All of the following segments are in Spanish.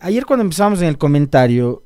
ayer cuando empezamos en el comentario,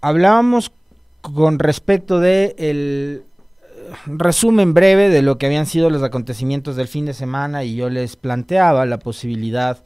hablábamos con respecto de el eh, resumen breve de lo que habían sido los acontecimientos del fin de semana y yo les planteaba la posibilidad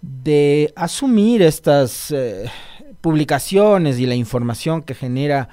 de asumir estas eh, publicaciones y la información que genera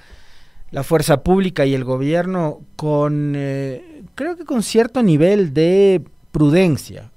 la fuerza pública y el gobierno con, eh, creo que con cierto nivel de prudencia,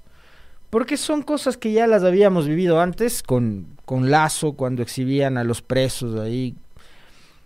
porque son cosas que ya las habíamos vivido antes con, con Lazo, cuando exhibían a los presos ahí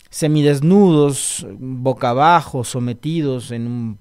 semidesnudos, boca abajo, sometidos en un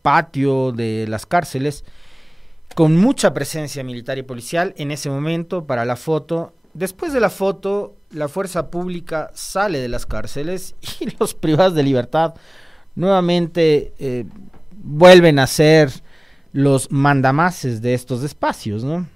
patio de las cárceles, con mucha presencia militar y policial en ese momento para la foto. Después de la foto, la fuerza pública sale de las cárceles y los privados de libertad nuevamente eh, vuelven a ser los mandamases de estos espacios, ¿no?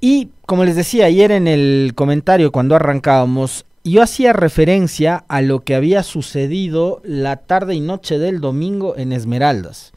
Y como les decía ayer en el comentario cuando arrancábamos, yo hacía referencia a lo que había sucedido la tarde y noche del domingo en Esmeraldas.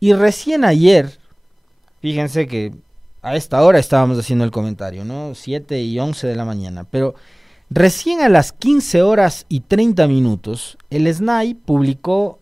Y recién ayer, fíjense que a esta hora estábamos haciendo el comentario, ¿no? 7 y 11 de la mañana, pero recién a las 15 horas y 30 minutos, el SNAI publicó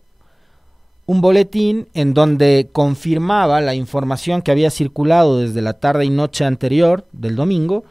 un boletín en donde confirmaba la información que había circulado desde la tarde y noche anterior del domingo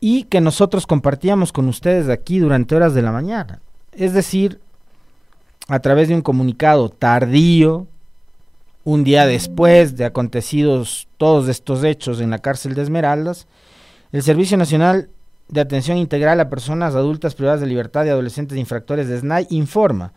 y que nosotros compartíamos con ustedes aquí durante horas de la mañana. Es decir, a través de un comunicado tardío, un día después de acontecidos todos estos hechos en la cárcel de Esmeraldas, el Servicio Nacional de Atención Integral a Personas Adultas Privadas de Libertad y Adolescentes Infractores de SNAI informa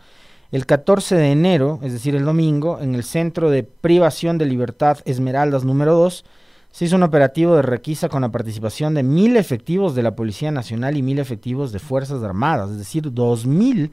el 14 de enero, es decir, el domingo, en el Centro de Privación de Libertad Esmeraldas número 2, se hizo un operativo de requisa con la participación de mil efectivos de la Policía Nacional y mil efectivos de Fuerzas Armadas, es decir, dos mil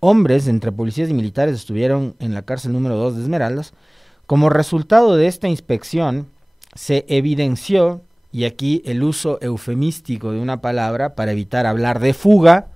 hombres entre policías y militares estuvieron en la cárcel número 2 de Esmeraldas. Como resultado de esta inspección, se evidenció, y aquí el uso eufemístico de una palabra para evitar hablar de fuga,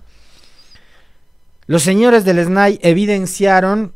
los señores del SNAI evidenciaron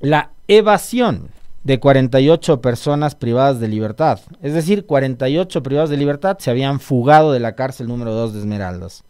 la evasión de 48 personas privadas de libertad. Es decir, 48 privados de libertad se habían fugado de la cárcel número 2 de Esmeraldas.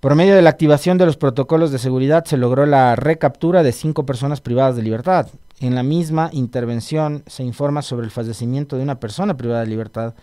Por medio de la activación de los protocolos de seguridad se logró la recaptura de cinco personas privadas de libertad. En la misma intervención se informa sobre el fallecimiento de una persona privada de libertad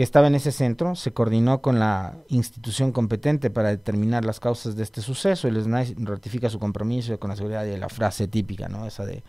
que estaba en ese centro, se coordinó con la institución competente para determinar las causas de este suceso y el SNAI ratifica su compromiso con la seguridad y la frase típica, ¿no? Esa de,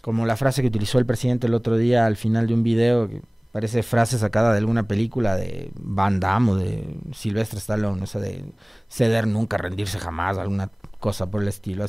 como la frase que utilizó el presidente el otro día al final de un video, que parece frase sacada de alguna película de Van Damme o de Silvestre Stallone, esa de ceder nunca, rendirse jamás, alguna cosa por el estilo.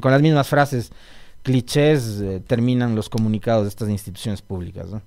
con las mismas frases, clichés, eh, terminan los comunicados de estas instituciones públicas, ¿no?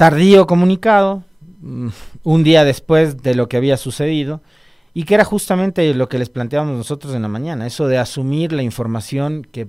Tardío comunicado, mm, un día después de lo que había sucedido, y que era justamente lo que les planteábamos nosotros en la mañana, eso de asumir la información que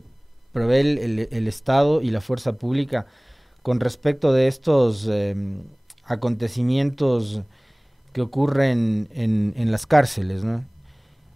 provee el, Estado y la fuerza pública con respecto de estos em, acontecimientos que ocurren en, las cárceles, ¿no?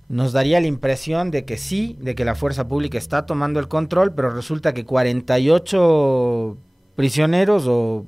Nos daría la impresión de que sí, de que la fuerza pública está tomando el control, pero resulta que 48 prisioneros o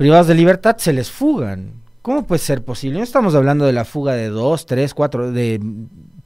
privados de libertad se les fugan. ¿Cómo puede ser posible? No estamos hablando de la fuga de dos, tres, cuatro, de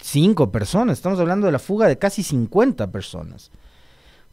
cinco personas, estamos hablando de la fuga de casi 50 personas.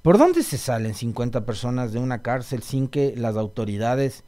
¿Por dónde se salen 50 personas de una cárcel sin que las autoridades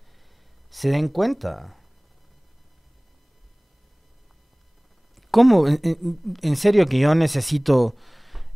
se den cuenta? ¿Cómo? En, serio que yo necesito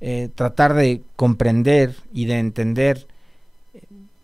eh, tratar de comprender y de entender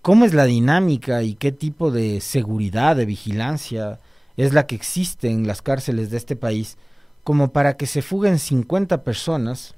cómo es la dinámica y qué tipo de seguridad, de vigilancia es la que existe en las cárceles de este país, como para que se fuguen 50 personas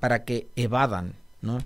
para que evadan, ¿no?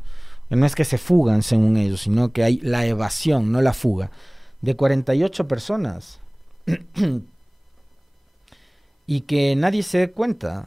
No es que se fugan según ellos, sino que hay la evasión, no la fuga, de 48 personas. y que nadie se dé cuenta.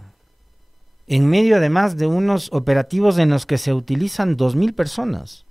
En medio además de unos operativos en los que se utilizan 2.000 personas.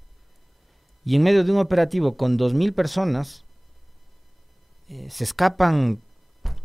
Y en medio de un operativo con 2.000 personas, eh, se escapan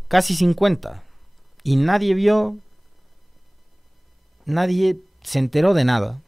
casi 50. Y nadie vio, nadie se enteró de nada.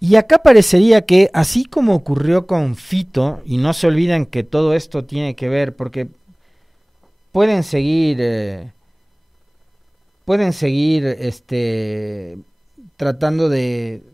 Y acá parecería que, así como ocurrió con Fito, y no se olviden que todo esto tiene que ver, porque pueden seguir, eh, pueden seguir este, tratando de,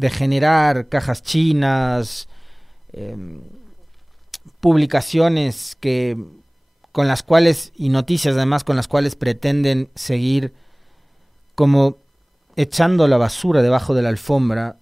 de generar cajas chinas, em, publicaciones que con las cuales y noticias además con las cuales pretenden seguir como echando la basura debajo de la alfombra,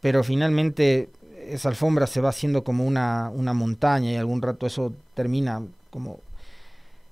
pero finalmente esa alfombra se va haciendo como una, una montaña y algún rato eso termina como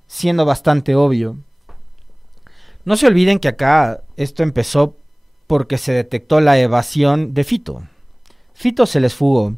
siendo bastante obvio. No se olviden que acá esto empezó porque se detectó la evasión de Fito. Fito se les fugó.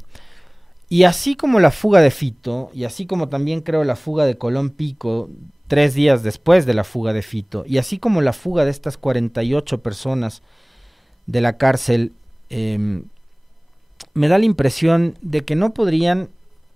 Y así como la fuga de Fito, y así como también creo la fuga de Colón Pico, tres días después de la fuga de Fito, y así como la fuga de estas 48 personas de la cárcel, em, me da la impresión de que no podrían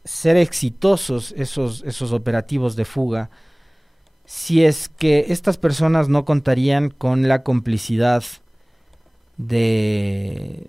ser exitosos esos, esos operativos de fuga si es que estas personas no contarían con la complicidad de,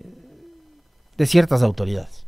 de ciertas autoridades.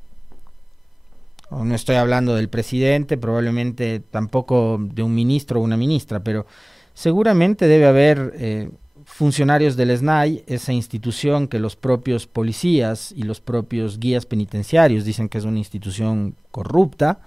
no estoy hablando del presidente, probablemente tampoco de un ministro o una ministra, pero seguramente debe haber eh, funcionarios del SNAI, esa institución que los propios policías y los propios guías penitenciarios dicen que es una institución corrupta,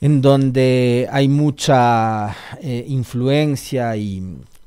en donde hay mucha eh, influencia y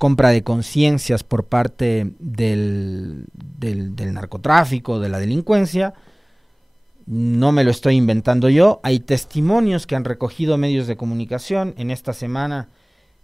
compra de conciencias por parte del, del, narcotráfico, de la delincuencia. No me lo estoy inventando yo. Hay testimonios que han recogido medios de comunicación. En esta semana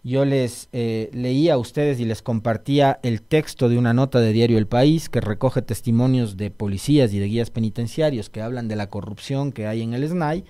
yo les eh, leía a ustedes y les compartía el texto de una nota de diario El País que recoge testimonios de policías y de guías penitenciarios que hablan de la corrupción que hay en el SNAI.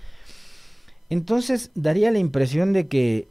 Entonces daría la impresión de que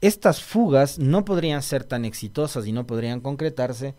estas fugas no podrían ser tan exitosas y no podrían concretarse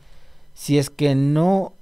si es que no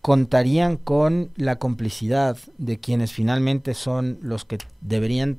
contarían con la complicidad de quienes finalmente son los que deberían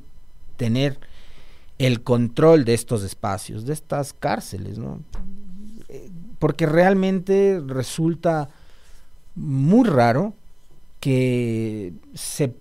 tener el control de estos espacios, de estas cárceles, ¿no? Porque realmente resulta muy raro que se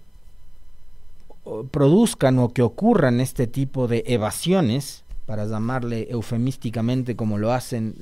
produzcan o que ocurran este tipo de evasiones para llamarle eufemísticamente como lo hacen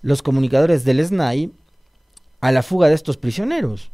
los comunicadores del SNAI, a la fuga de estos prisioneros.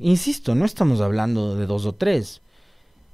Insisto, no estamos hablando de dos o tres.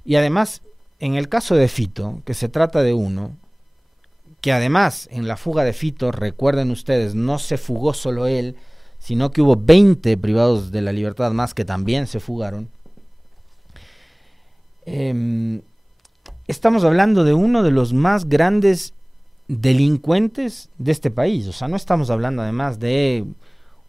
Y además, en el caso de Fito, que se trata de uno, que además en la fuga de Fito, recuerden ustedes, no se fugó solo él, sino que hubo 20 privados de la libertad más que también se fugaron. Eh, estamos hablando de uno de los más grandes delincuentes de este país. O sea, no estamos hablando además de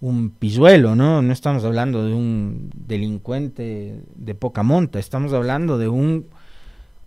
un pisuelo, ¿no? No estamos hablando de un delincuente de poca monta, estamos hablando de un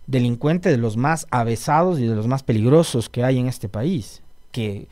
delincuente de los más avesados y de los más peligrosos que hay en este país, que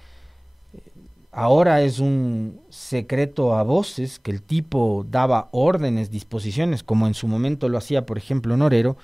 ahora es un secreto a voces que el tipo daba órdenes, disposiciones, como en su momento lo hacía, por ejemplo, Norero,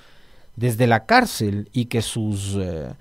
desde la cárcel y que sus, eh,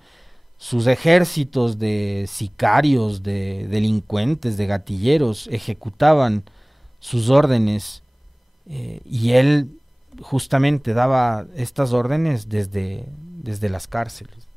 sus ejércitos de sicarios, de delincuentes, de gatilleros ejecutaban sus órdenes eh, y él justamente daba estas órdenes desde, desde las cárceles.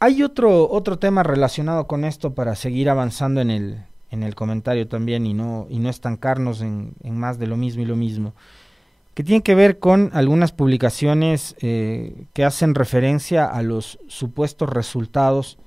Hay otro, otro tema relacionado con esto para seguir avanzando en el, en el comentario también y no, y no estancarnos en, más de lo mismo y lo mismo, que tiene que ver con algunas publicaciones eh, que hacen referencia a los supuestos resultados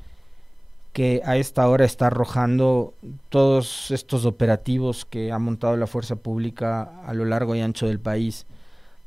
que a esta hora está arrojando todos estos operativos que ha montado la fuerza pública a lo largo y ancho del país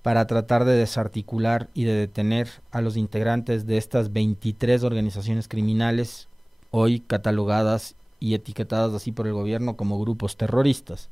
para tratar de desarticular y de detener a los integrantes de estas 23 organizaciones criminales hoy catalogadas y etiquetadas así por el gobierno como grupos terroristas.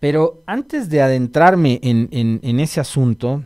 Pero antes de adentrarme en, ese asunto,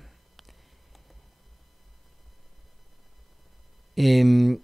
em,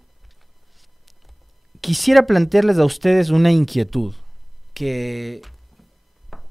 quisiera plantearles a ustedes una inquietud que,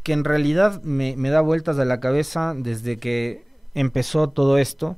que en realidad me, me da vueltas a la cabeza desde que empezó todo esto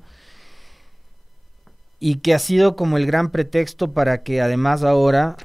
y que ha sido como el gran pretexto para que además ahora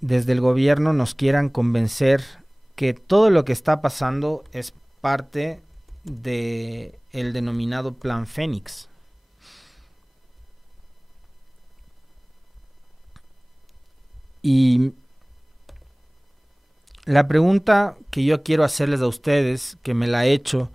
desde el gobierno nos quieran convencer que todo lo que está pasando es parte de el denominado Plan Fénix. Y la pregunta que yo quiero hacerles a ustedes, que me la he hecho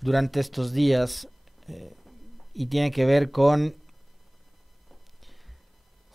durante estos días, eh, y tiene que ver con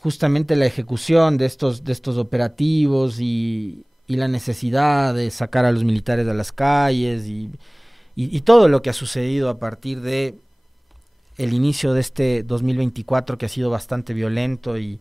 justamente la ejecución de estos, de estos operativos y, y la necesidad de sacar a los militares a las calles y, y, todo lo que ha sucedido a partir de el inicio de este 2024 que ha sido bastante violento y,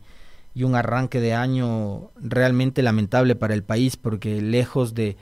y un arranque de año realmente lamentable para el país porque lejos de,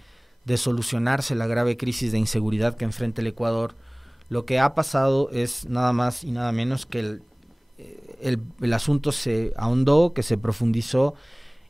de solucionarse la grave crisis de inseguridad que enfrenta el Ecuador, lo que ha pasado es nada más y nada menos que el, el, asunto se ahondó, que se profundizó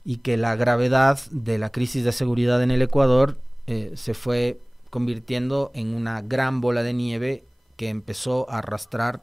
y que la gravedad de la crisis de seguridad en el Ecuador eh, se fue convirtiendo en una gran bola de nieve que empezó a arrastrar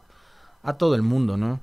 a todo el mundo, ¿no?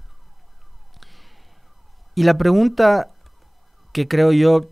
Y la pregunta que creo yo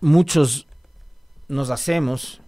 muchos nos hacemos,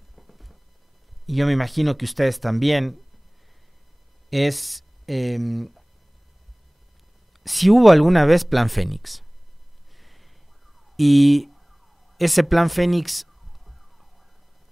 y yo me imagino que ustedes también, es eh, si hubo alguna vez Plan Fénix. Y ese Plan Fénix,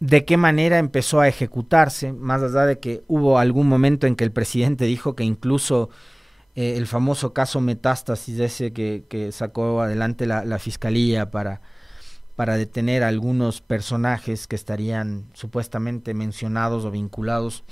¿de qué manera empezó a ejecutarse? Más allá de que hubo algún momento en que el presidente dijo que incluso eh, el famoso caso Metástasis, ese que, sacó adelante la, la fiscalía para, para detener a algunos personajes que estarían supuestamente mencionados o vinculados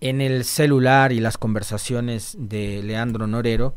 en el celular y las conversaciones de Leandro Norero,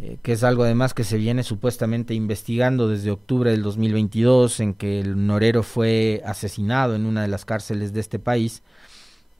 eh, que es algo además que se viene supuestamente investigando desde octubre del 2022, en que el Norero fue asesinado en una de las cárceles de este país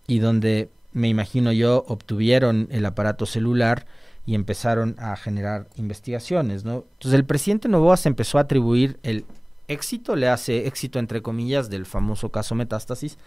y donde me imagino yo obtuvieron el aparato celular y empezaron a generar investigaciones, ¿no? Entonces el presidente Novoa se empezó a atribuir el éxito, le hace éxito entre comillas del famoso caso Metástasis,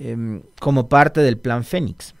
Em, como parte del plan Fénix.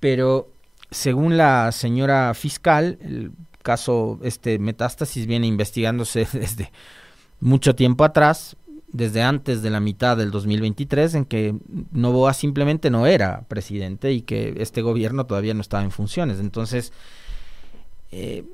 Pero según la señora fiscal, el caso este Metástasis viene investigándose desde mucho tiempo atrás, desde antes de la mitad del 2023, en que Novoa simplemente no era presidente y que este gobierno todavía no estaba en funciones. Entonces, eh,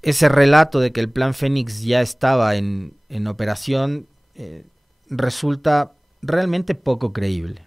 ese relato de que el plan Fénix ya estaba en, en operación eh, resulta realmente poco creíble.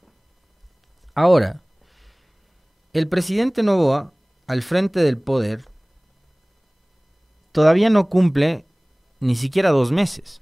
Ahora, el presidente Novoa, al frente del poder, todavía no cumple ni siquiera dos meses.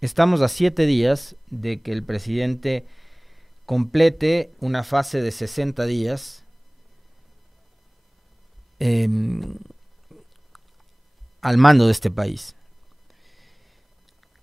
Estamos a siete días de que el presidente complete una fase de 60 días eh, al mando de este país.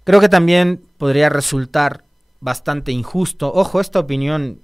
Creo que también podría resultar bastante injusto. Ojo, esta opinión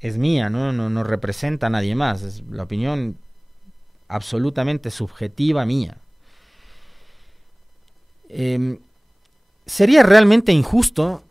es mía, ¿no? No, representa a nadie más. Es la opinión absolutamente subjetiva mía. Eh, sería realmente injusto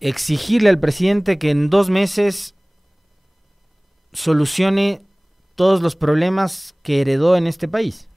exigirle al presidente que en dos meses solucione todos los problemas que heredó en este país.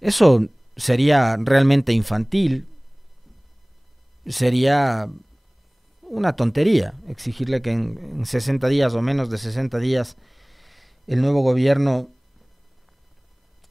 Eso sería realmente infantil, sería una tontería exigirle que en, 60 días o menos de 60 días el nuevo gobierno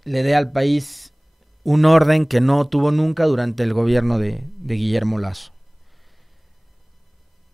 le dé al país un orden que no tuvo nunca durante el gobierno de, de Guillermo Lazo.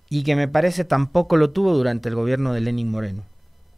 Y que me parece tampoco lo tuvo durante el gobierno de Lenin Moreno.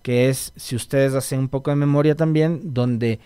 Que es, si ustedes hacen un poco de memoria también, donde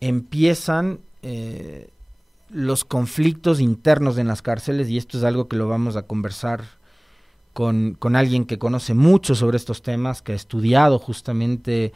empiezan eh, los conflictos internos en las cárceles, y esto es algo que lo vamos a conversar con, con alguien que conoce mucho sobre estos temas, que ha estudiado justamente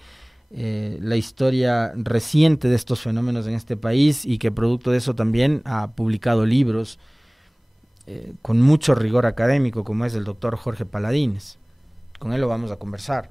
eh, la historia reciente de estos fenómenos en este país y que producto de eso también ha publicado libros eh, con mucho rigor académico, como es el doctor Jorge Paladines. Con él lo vamos a conversar.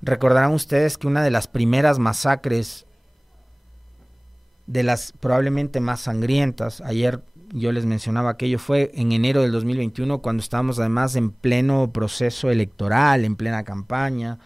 Recordarán ustedes que una de las primeras masacres de las probablemente más sangrientas. Ayer yo les mencionaba aquello, fue en enero del 2021 cuando estábamos además en pleno proceso electoral, en plena campaña,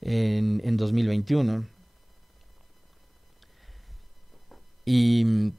en, en 2021. Y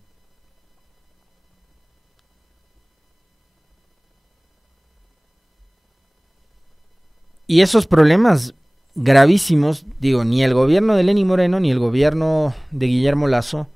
Y esos problemas gravísimos, digo, ni el gobierno de Lenín Moreno ni el gobierno de Guillermo Lazo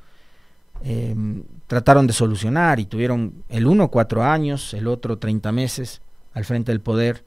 em, trataron de solucionar y tuvieron el uno cuatro años, el otro 30 meses al frente del poder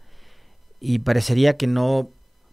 y parecería que no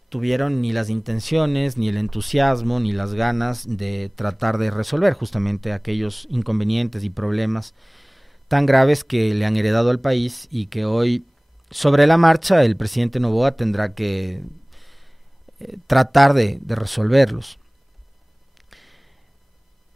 tuvieron ni las intenciones, ni el entusiasmo, ni las ganas de tratar de resolver justamente aquellos inconvenientes y problemas tan graves que le han heredado al país y que hoy sobre la marcha el presidente Novoa tendrá que eh, tratar de, de resolverlos.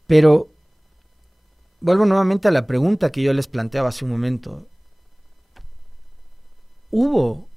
Pero vuelvo nuevamente a la pregunta que yo les planteaba hace un momento. ¿Hubo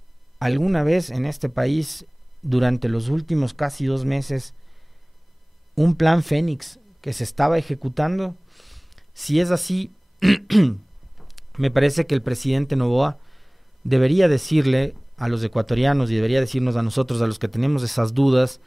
alguna vez en este país durante los últimos casi dos meses un plan Fénix que se estaba ejecutando? Si es así, me parece que el presidente Novoa debería decirle a los ecuatorianos y debería decirnos a nosotros, a los que tenemos esas dudas,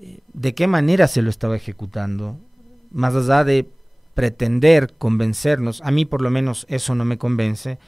eh, de qué manera se lo estaba ejecutando, más allá de pretender convencernos, a mí por lo menos eso no me convence,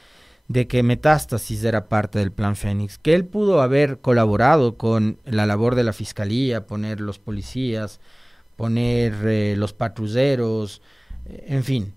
de que Metástasis era parte del plan Fénix, que él pudo haber colaborado con la labor de la fiscalía, poner los policías, poner eh, los patrulleros, eh, en fin,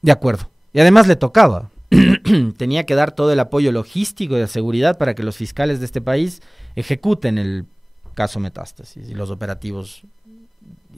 de acuerdo. Y además le tocaba, tenía que dar todo el apoyo logístico y de seguridad para que los fiscales de este país ejecuten el caso Metástasis y los operativos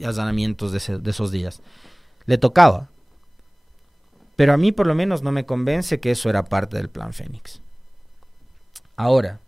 allanamientos de, de esos días. Le tocaba. Pero a mí por lo menos no me convence que eso era parte del plan Fénix. Ahora,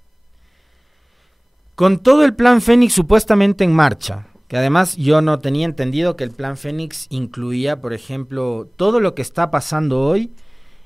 con todo el plan Fénix supuestamente en marcha, que además yo no tenía entendido que el plan Fénix incluía, por ejemplo, todo lo que está pasando hoy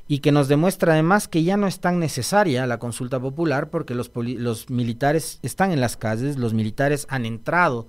y que nos demuestra además que ya no es tan necesaria la consulta popular porque los, los militares están en las calles, los militares han entrado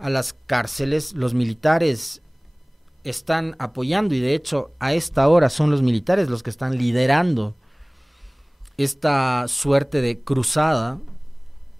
a las cárceles, los militares están apoyando y de hecho a esta hora son los militares los que están liderando esta suerte de cruzada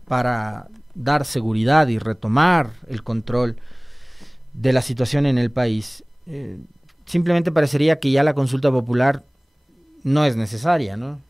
para dar seguridad y retomar el control de la situación en el país. Eh, simplemente parecería que ya la consulta popular no es necesaria, ¿no?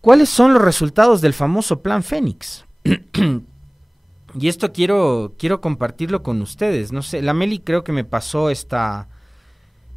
¿Cuáles son los resultados del famoso plan Fénix? y esto quiero, quiero compartirlo con ustedes. No sé, la Meli creo que me pasó esta,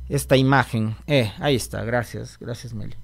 esta imagen. Eh, ahí está, gracias, gracias Meli.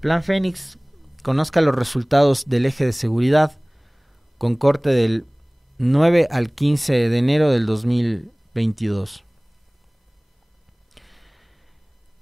Plan Fénix, conozca los resultados del eje de seguridad con corte del 9 al 15 de enero del 2022.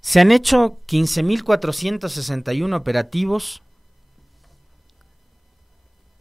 Se han hecho 15.461 operativos.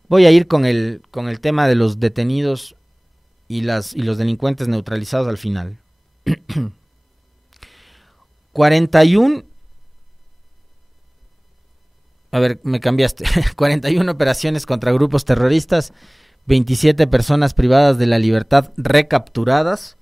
Voy a ir con el, con el tema de los detenidos y, las, y los delincuentes neutralizados al final. 41 a ver, me cambiaste. 41 operaciones contra grupos terroristas, 27 personas privadas de la libertad recapturadas.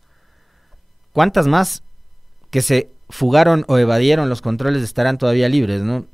¿Cuántas más que se fugaron o evadieron los controles estarán todavía libres, ¿no?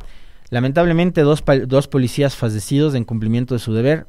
Lamentablemente, dos, dos policías fallecidos en cumplimiento de su deber.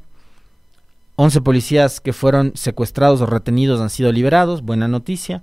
11 policías que fueron secuestrados o retenidos han sido liberados, buena noticia.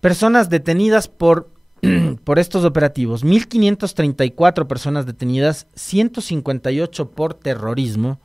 Personas detenidas por, por estos operativos, 1.534 personas detenidas, 158 por terrorismo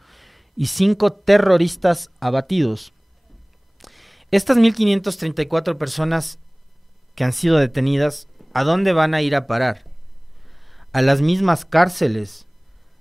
y 5 terroristas abatidos. Estas 1.534 personas que han sido detenidas, ¿a dónde van a ir a parar? A las mismas cárceles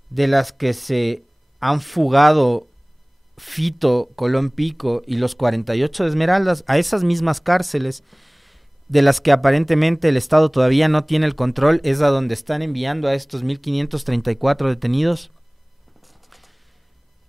de las que se han fugado Fito, Colón Pico y los 48 de Esmeraldas, a esas mismas cárceles de las que aparentemente el Estado todavía no tiene el control, es a donde están enviando a estos 1534 detenidos.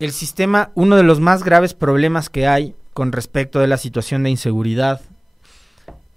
El sistema, uno de los más graves problemas que hay con respecto de la situación de inseguridad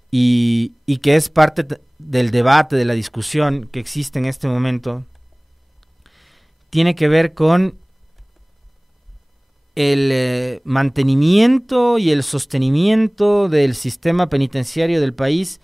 y, que es parte del debate, de la discusión que existe en este momento, tiene que ver con el eh, mantenimiento y el sostenimiento del sistema penitenciario del país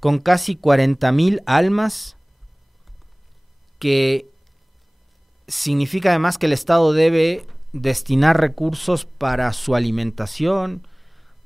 con casi 40 mil almas, que significa además que el Estado debe destinar recursos para su alimentación,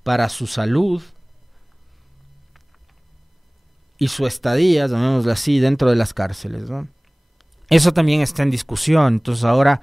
para su salud y su estadía, llamémoslo así, dentro de las cárceles. Eso también está en discusión. Entonces ahora,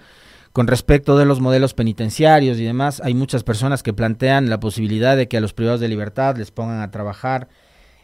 con respecto de los modelos penitenciarios y demás, hay muchas personas que plantean la posibilidad de que a los privados de libertad les pongan a trabajar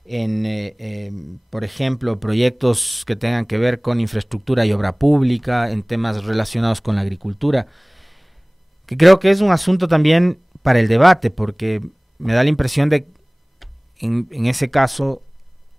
en, eh, em, por ejemplo, proyectos que tengan que ver con infraestructura y obra pública, en temas relacionados con la agricultura, que creo que es un asunto también para el debate, porque me da la impresión de, en, en ese caso,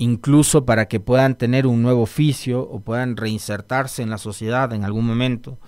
incluso para que puedan tener un nuevo oficio o puedan reinsertarse en la sociedad en algún momento,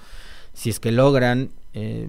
si es que logran eh,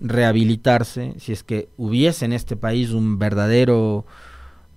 rehabilitarse, si es que hubiese en este país un verdadero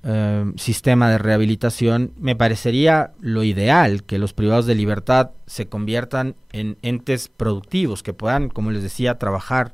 eh, sistema de rehabilitación, me parecería lo ideal que los privados de libertad se conviertan en entes productivos, que puedan, como les decía, trabajar,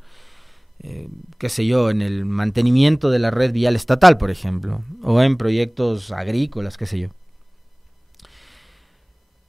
eh, qué sé yo, en el mantenimiento de la red vial estatal, por ejemplo, o en proyectos agrícolas, qué sé yo.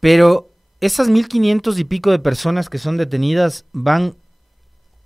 Pero esas 1.500 y pico de personas que son detenidas van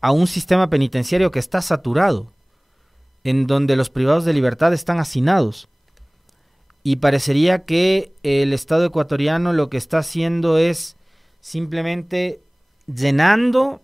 a un sistema penitenciario que está saturado en donde los privados de libertad están hacinados. Y parecería que el Estado ecuatoriano lo que está haciendo es simplemente llenando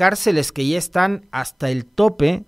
cárceles que ya están hasta el tope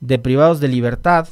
de privados de libertad,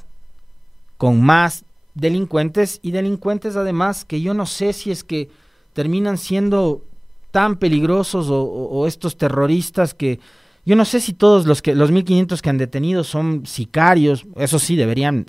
con más delincuentes y delincuentes además que yo no sé si es que terminan siendo tan peligrosos o, estos terroristas que yo no sé si todos los que los 1500 que han detenido son sicarios, eso sí deberían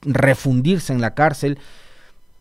refundirse en la cárcel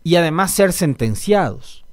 y además ser sentenciados.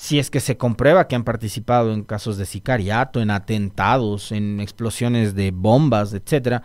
Si es que se comprueba que han participado en casos de sicariato, en atentados, en explosiones de bombas, etcétera,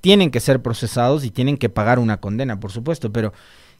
tienen que ser procesados y tienen que pagar una condena, por supuesto, pero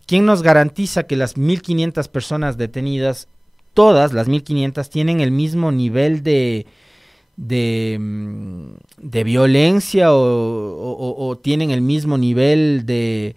¿quién nos garantiza que las 1500 personas detenidas, todas las 1500 tienen el mismo nivel de de, mm, de violencia o, tienen el mismo nivel de,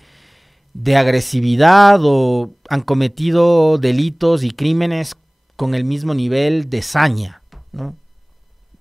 de agresividad o han cometido delitos y crímenes con el mismo nivel de saña. ¿no?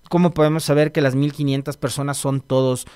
¿Cómo podemos saber que las 1.500 personas son todos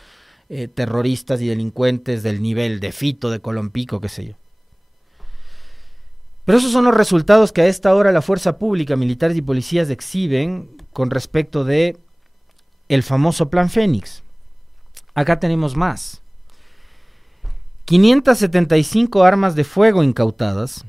eh, terroristas y delincuentes del nivel de Fito, de Colompico, qué sé yo? Pero esos son los resultados que a esta hora la fuerza pública, militares y policías exhiben con respecto de el famoso Plan Fénix. Acá tenemos más. 575 armas de fuego incautadas,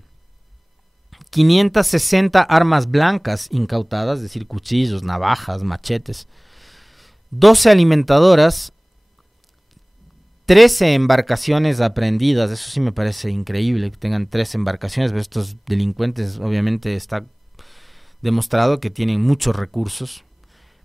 560 armas blancas incautadas, es decir, cuchillos, navajas, machetes, 12 alimentadoras, 13 embarcaciones aprendidas, eso sí me parece increíble que tengan 13 embarcaciones, pero estos delincuentes obviamente está demostrado que tienen muchos recursos,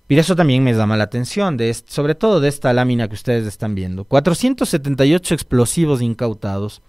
y eso también me llama la atención, de sobre todo de esta lámina que ustedes están viendo. 478 explosivos incautados,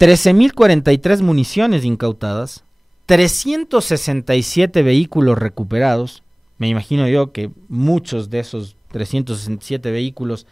13.043 municiones incautadas, 367 vehículos recuperados. Me imagino yo que muchos de esos 367 vehículos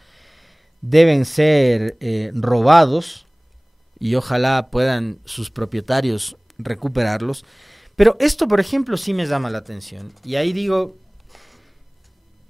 deben ser eh, robados y ojalá puedan sus propietarios recuperarlos. Pero esto, por ejemplo, sí me llama la atención. Y ahí digo,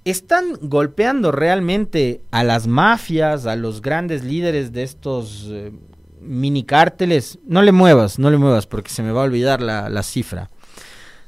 ¿están golpeando realmente a las mafias, a los grandes líderes de estos eh, mini cárteles? No le muevas, no le muevas porque se me va a olvidar la, la cifra.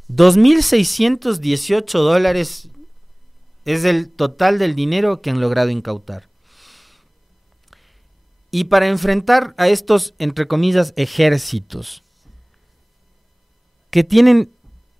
2.618 dólares es el total del dinero que han logrado incautar. Y para enfrentar a estos, entre comillas, ejércitos, que tienen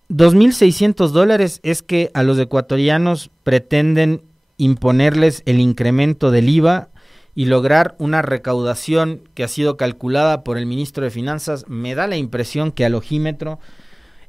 2.600 dólares es que a los ecuatorianos pretenden imponerles el incremento del IVA y lograr una recaudación que ha sido calculada por el ministro de Finanzas. Me da la impresión que al ojímetro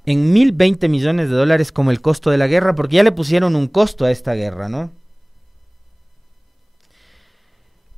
en 1.020 millones de dólares como el costo de la guerra, porque ya le pusieron un costo a esta guerra, ¿no?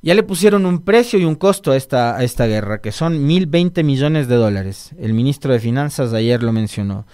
Ya le pusieron un precio y un costo a esta, a esta guerra, que son 1.020 millones de dólares. El ministro de Finanzas ayer lo mencionó.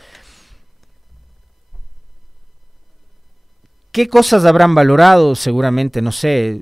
¿Qué cosas habrán valorado? Seguramente, no sé,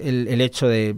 el, hecho de,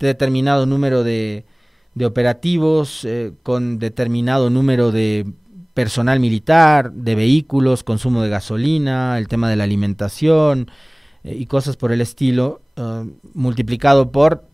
determinado número de, operativos, eh, con determinado número de personal militar, de vehículos, consumo de gasolina, el tema de la alimentación eh, y cosas por el estilo, eh, multiplicado por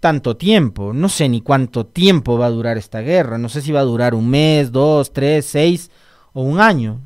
tanto tiempo. No sé ni cuánto tiempo va a durar esta guerra. No sé si va a durar un mes, dos, tres, seis o un año.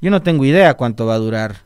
Yo no tengo idea cuánto va a durar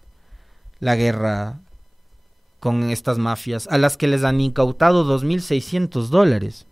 la guerra con estas mafias, a las que les han incautado 2.600 dólares.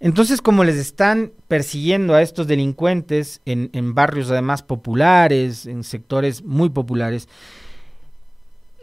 Entonces, como les están persiguiendo a estos delincuentes en, en, barrios además populares, en sectores muy populares,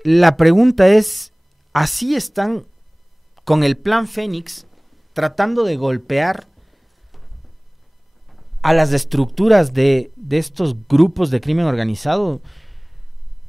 la pregunta es, ¿así están con el plan Fénix tratando de golpear a las estructuras de, de estos grupos de crimen organizado?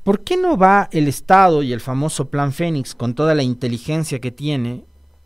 ¿Por qué no va el Estado y el famoso Plan Fénix, con toda la inteligencia que tiene,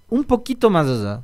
un poquito más allá?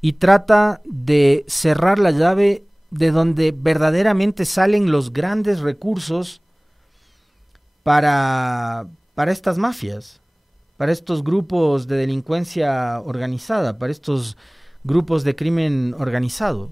Y trata de cerrar la llave de donde verdaderamente salen los grandes recursos para, para estas mafias, para estos grupos de delincuencia organizada, para estos grupos de crimen organizado.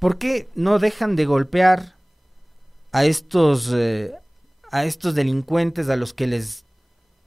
¿Por qué no dejan de golpear a estos, eh, a estos delincuentes a los que les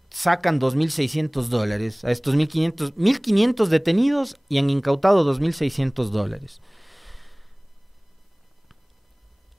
sacan 2.600 dólares, a estos 1.500, 1.500 detenidos y han incautado 2.600 dólares.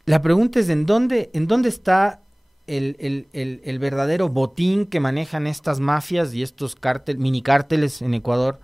La pregunta es en dónde, en dónde está el, el, el, verdadero botín que manejan estas mafias y estos cártel, mini cárteles en Ecuador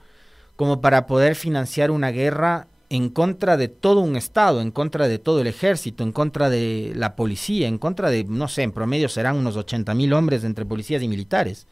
como para poder financiar una guerra en contra de todo un Estado, en contra de todo el ejército, en contra de la policía, en contra de, no sé, en promedio serán unos 80 mil hombres entre policías y militares.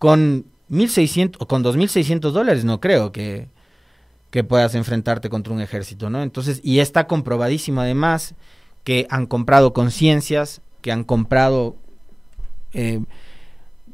Con 1.600 o con 2.600 dólares no creo que, que puedas enfrentarte contra un ejército, ¿no? Entonces, y está comprobadísimo además que han comprado conciencias, que han comprado eh,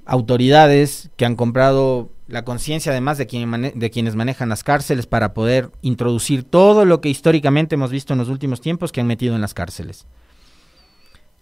autoridades, que han comprado la conciencia además de, de quienes manejan las cárceles para poder introducir todo lo que históricamente hemos visto en los últimos tiempos que han metido en las cárceles.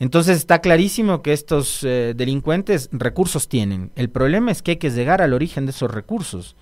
Entonces está clarísimo que estos eh, delincuentes recursos tienen. El problema es que hay que llegar al origen de esos recursos.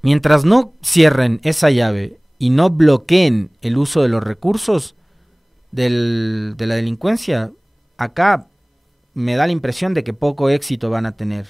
Mientras no cierren esa llave y no bloqueen el uso de los recursos del, de la delincuencia, acá me da la impresión de que poco éxito van a tener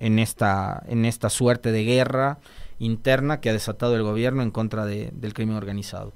en esta, en esta suerte de guerra interna que ha desatado el gobierno en contra del crimen organizado.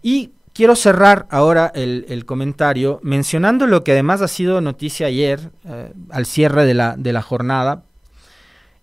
Y quiero cerrar ahora el, comentario mencionando lo que además ha sido noticia ayer, eh, al cierre de la, de la jornada,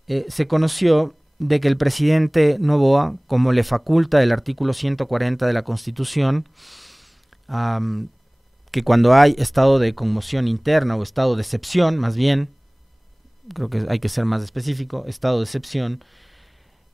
eh, se conoció de que el presidente Novoa, como le faculta el artículo 140 de la Constitución, que cuando hay estado de conmoción interna o estado de excepción, más bien, creo que hay que ser más específico, estado de excepción,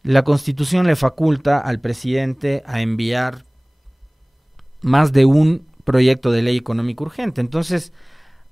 la constitución le faculta al presidente a enviar más de un proyecto de ley económico urgente. Entonces,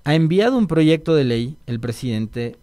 ha enviado un proyecto de ley el presidente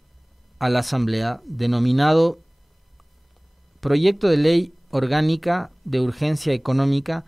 a la Asamblea denominado Proyecto de Ley Orgánica de Urgencia Económica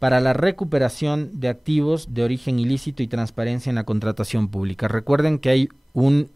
para la recuperación de activos de origen ilícito y transparencia en la contratación pública. Recuerden que hay un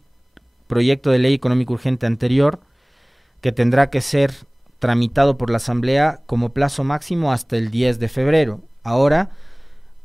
proyecto de ley económico urgente anterior que tendrá que ser tramitado por la Asamblea como plazo máximo hasta el 10 de febrero. Ahora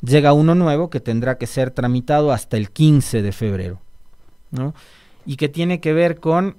llega uno nuevo que tendrá que ser tramitado hasta el 15 de febrero. Y que tiene que ver con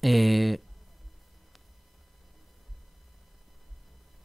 eh,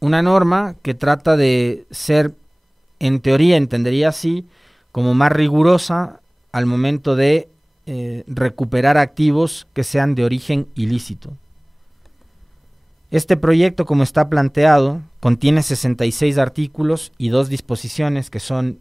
una norma que trata de ser, en teoría entendería así, como más rigurosa al momento de eh, recuperar activos que sean de origen ilícito. Este proyecto, como está planteado, contiene 66 artículos y dos disposiciones que son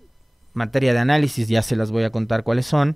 materia de análisis, ya se las voy a contar cuáles son,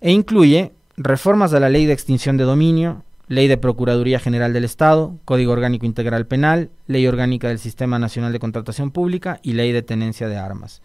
e incluye reformas a la ley de extinción de dominio, Ley de Procuraduría General del Estado, Código Orgánico Integral Penal, Ley Orgánica del Sistema Nacional de Contratación Pública y Ley de Tenencia de Armas.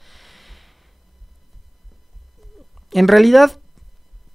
En realidad,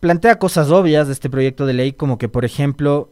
plantea cosas obvias de este proyecto de ley, como que, por ejemplo,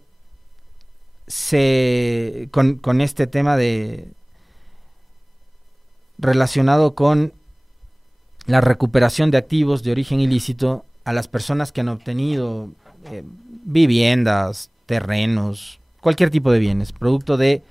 se, con, este tema de relacionado con la recuperación de activos de origen ilícito a las personas que han obtenido eh, viviendas, terrenos, cualquier tipo de bienes, producto de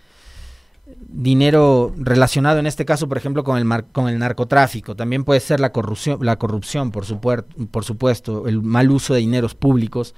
dinero relacionado en este caso, por ejemplo, con el, con el narcotráfico. También puede ser la corrupción, la corrupción por, por supuesto, el mal uso de dineros públicos.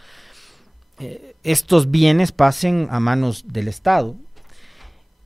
Eh, estos bienes pasen a manos del Estado.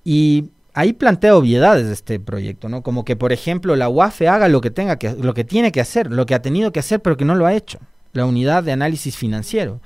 Y ahí plantea obviedades de este proyecto, ¿no? Como que, por ejemplo, la UAFE haga lo que tenga que, lo que tiene que hacer, lo que ha tenido que hacer, pero que no lo ha hecho. La unidad de análisis financiero,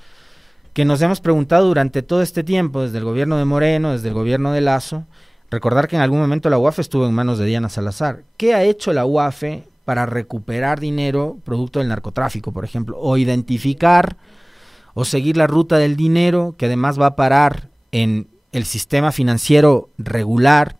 que nos hemos preguntado durante todo este tiempo, desde el gobierno de Moreno, desde el gobierno de Lazo, recordar que en algún momento la UAFE estuvo en manos de Diana Salazar. ¿Qué ha hecho la UAFE para recuperar dinero producto del narcotráfico, por ejemplo? O identificar o seguir la ruta del dinero que además va a parar en el sistema financiero regular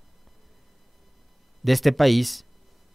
de este país,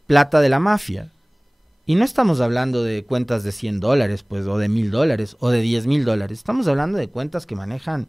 plata de la mafia. Y no estamos hablando de cuentas de 100 dólares, pues, o de mil dólares, o de 10 mil dólares. Estamos hablando de cuentas que manejan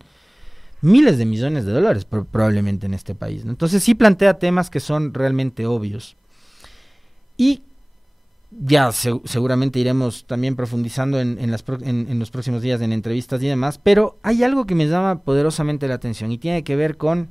miles de millones de dólares probablemente en este país. Entonces sí plantea temas que son realmente obvios. Y ya seguramente iremos también profundizando en, las en, los próximos días en entrevistas y demás, pero hay algo que me llama poderosamente la atención y tiene que ver con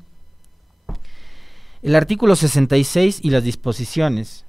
el artículo 66 y las disposiciones,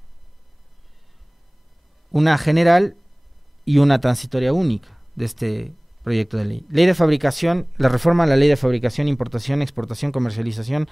una general y una transitoria única de este proyecto de ley. Ley de fabricación, la reforma a la ley de fabricación, importación, exportación, comercialización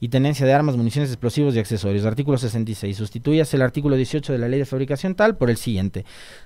y tenencia de armas, municiones, explosivos y accesorios. Artículo 66. Sustituyas el artículo 18 de la ley de fabricación tal por el siguiente.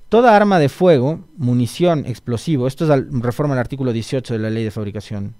Toda arma de fuego, munición, explosivo, esto es la reforma al artículo 18 de la ley de fabricación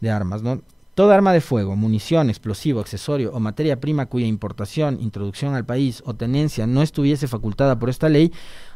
de armas, ¿no? Toda arma de fuego, munición, explosivo, accesorio o materia prima cuya importación, introducción al país o tenencia no estuviese facultada por esta ley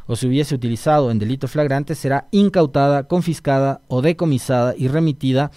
o se hubiese utilizado en delito flagrante será incautada, confiscada o decomisada y remitida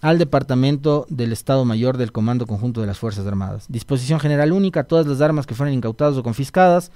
al Departamento del Estado Mayor del Comando Conjunto de las Fuerzas Armadas. Disposición General Única, todas las armas que fueran incautadas o confiscadas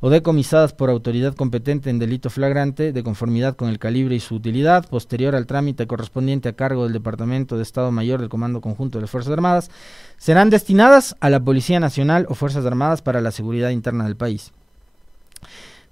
o decomisadas por autoridad competente en delito flagrante, de conformidad con el calibre y su utilidad, posterior al trámite correspondiente a cargo del Departamento de Estado Mayor del Comando Conjunto de las Fuerzas Armadas, serán destinadas a la Policía Nacional o Fuerzas Armadas para la seguridad interna del país.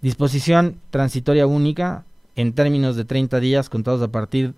Disposición transitoria única en términos de 30 días contados a partir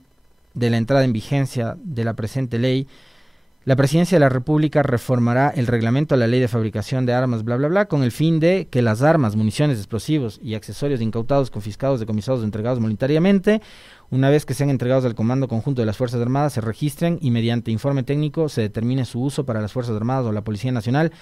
de la entrada en vigencia de la presente ley la Presidencia de la República reformará el reglamento a la ley de fabricación de armas, bla, bla, bla, con el fin de que las armas, municiones, explosivos y accesorios incautados, confiscados, decomisados o entregados voluntariamente, una vez que sean entregados al Comando Conjunto de las Fuerzas Armadas, se registren y mediante informe técnico se determine su uso para las Fuerzas Armadas o la Policía Nacional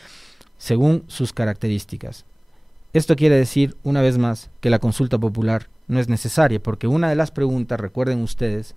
según sus características. Esto quiere decir, una vez más, que la consulta popular no es necesaria, porque una de las preguntas, recuerden ustedes,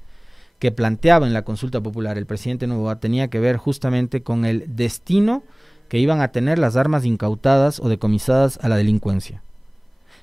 que planteaba en la consulta popular el presidente Novoa tenía que ver justamente con el destino que iban a tener las armas incautadas o decomisadas a la delincuencia.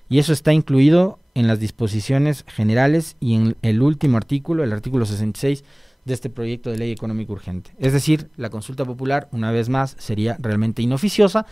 Y eso está incluido en las disposiciones generales y en el último artículo, el artículo 66 de este proyecto de ley económico urgente. Es decir, la consulta popular, una vez más, sería realmente inoficiosa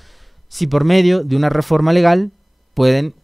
si por medio de una reforma legal pueden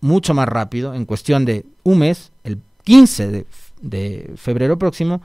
mucho más rápido, en cuestión de un mes, el 15 de de febrero próximo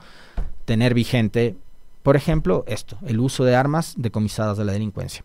tener vigente, por ejemplo, esto, el uso de armas decomisadas de la delincuencia.